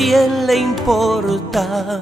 quién le importa?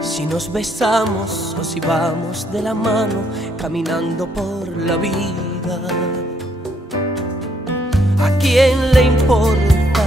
Si nos besamos o si vamos de la mano caminando por la vida. ¿A quién le importa?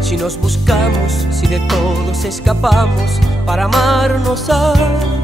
Si nos buscamos, si de todos escapamos para amarnos a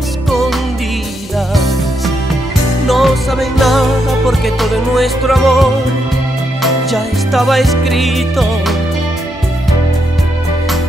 escondidas. No saben nada porque todo nuestro amor ya estaba escrito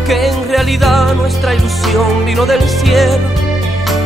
que en realidad nuestra ilusión vino del cielo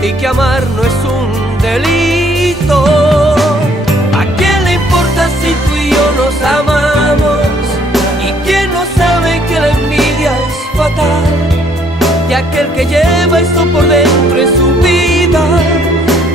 y que amar no es un delito. ¿A quién le importa si tú y yo nos amamos? ¿Y quién no sabe que la envidia es fatal? Y aquel que lleva esto por dentro en su vida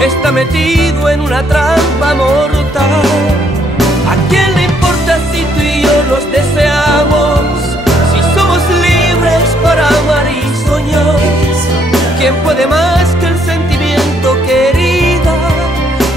está metido en una trampa mortal. ¿Quién puede más que el sentimiento querida?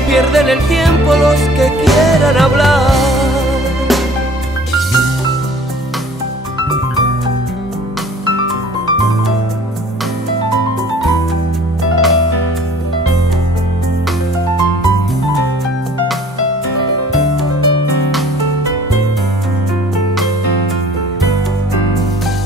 Pierden el tiempo los que quieran hablar.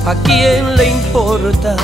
¿A quién le importa?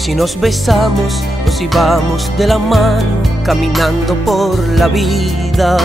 Si nos besamos o si vamos de la mano caminando por la vida.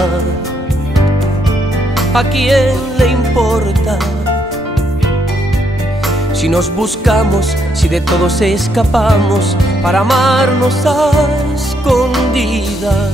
¿A quién le importa? Si nos buscamos, si de todos escapamos para amarnos a escondidas.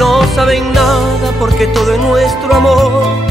No saben nada porque todo es nuestro amor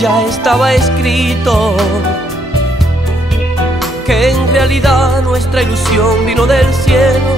ya estaba escrito que en realidad nuestra ilusión vino del cielo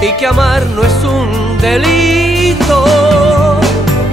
y que amar no es un delito.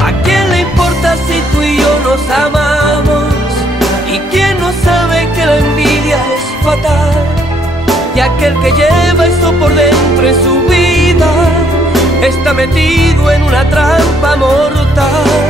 ¿A quién le importa si tú y yo nos amamos? ¿Y quién no sabe que la envidia es fatal? Y aquel que lleva esto por dentro en su vida está metido en una trampa mortal.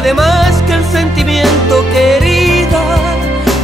Puede más que el sentimiento querida?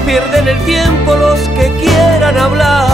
Pierden el tiempo los que quieran hablar.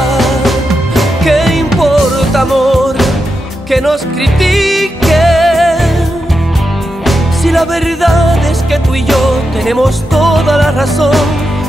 ¿Qué importa, amor, que nos critiquen? Si la verdad es que tú y yo tenemos toda la razón,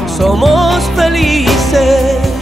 somos felices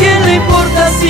quién le importa si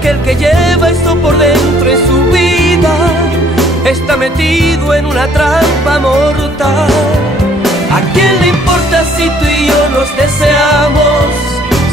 aquel que lleva esto por dentro en su vida está metido en una trampa mortal. ¿A quién le importa si tú y yo nos deseamos?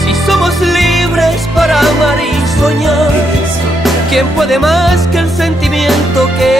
Si somos libres para amar y soñar. ¿Quién puede más que el sentimiento querida?